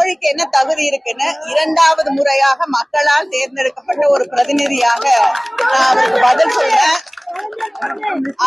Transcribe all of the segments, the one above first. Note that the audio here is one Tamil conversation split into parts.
மொழிக்கு என்ன தகுதி இருக்குன்னு இரண்டாவது முறையாக மக்களால் தேர்ந்தெடுக்கப்பட்ட ஒரு பிரதிநிதியாக நான் அவருக்கு பதில் சொல்றேன்.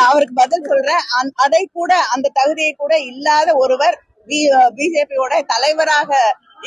அவருக்கு பதில் சொல்றேன். அதை கூட அந்த தகுதியை கூட இல்லாத ஒருவர் பிஜேபியோட தலைவராக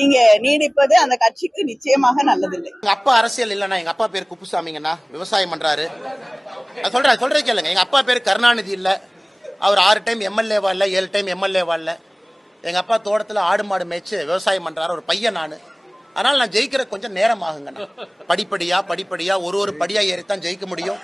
இங்க நீடிப்பது அந்த கட்சிக்கு நிச்சயமாக நல்லதில்லை. எங்க அப்பா அரசியல் இல்லைன்னா எங்க அப்பா பேர் குப்புசாமிங்கன்னா விவசாயம் பண்றாரு. நான் சொல்றேன் சொல்றேன் கேளுங்க. எங்க அப்பா பேர் கருணாநிதி இல்ல. அவர் ஆறு டைம் எம்எல்ஏவா இல்ல ஏழு டைம் எம்எல்ஏவா இல்ல. எங்கள் அப்பா தோட்டத்தில் ஆடு மாடு மேய்ச்சி விவசாயம் பண்ணுறாரு ஒரு பையன் நான். அதனால் நான் ஜெயிக்கிற கொஞ்சம் நேரம் ஆகுங்கண்ணா படிப்படியாக படிப்படியாக ஒரு ஒரு படியாக ஏறித்தான் ஜெயிக்க முடியும்.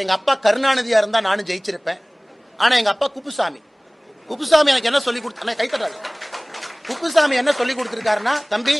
எங்கள் அப்பா கருணாநிதியாக இருந்தால் நானும் ஜெயிச்சிருப்பேன். ஆனால் எங்கள் அப்பா குப்புசாமி. குப்புசாமி எனக்கு என்ன சொல்லி கொடுத்தா கை தட்டாது. குப்புசாமி என்ன சொல்லி கொடுத்துருக்காருன்னா தம்பி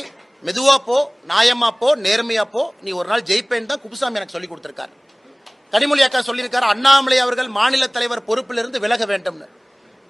மெதுவாக போ நியாயமா போ நேர்மையாக போ நீ ஒரு நாள் ஜெயிப்பேன்னு தான் குப்புசாமி எனக்கு சொல்லி கொடுத்துருக்காரு. கனிமொழி அக்கா சொல்லியிருக்காரு அண்ணாமலை அவர்கள் மாநில தலைவர் பொறுப்பிலிருந்து விலக வேண்டும்னு.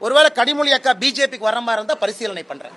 ஒருவேளை கனிமொழி அக்கா பிஜேபிக்கு வர மாதிரி இருந்தால் பரிசீலனை பண்றேன்.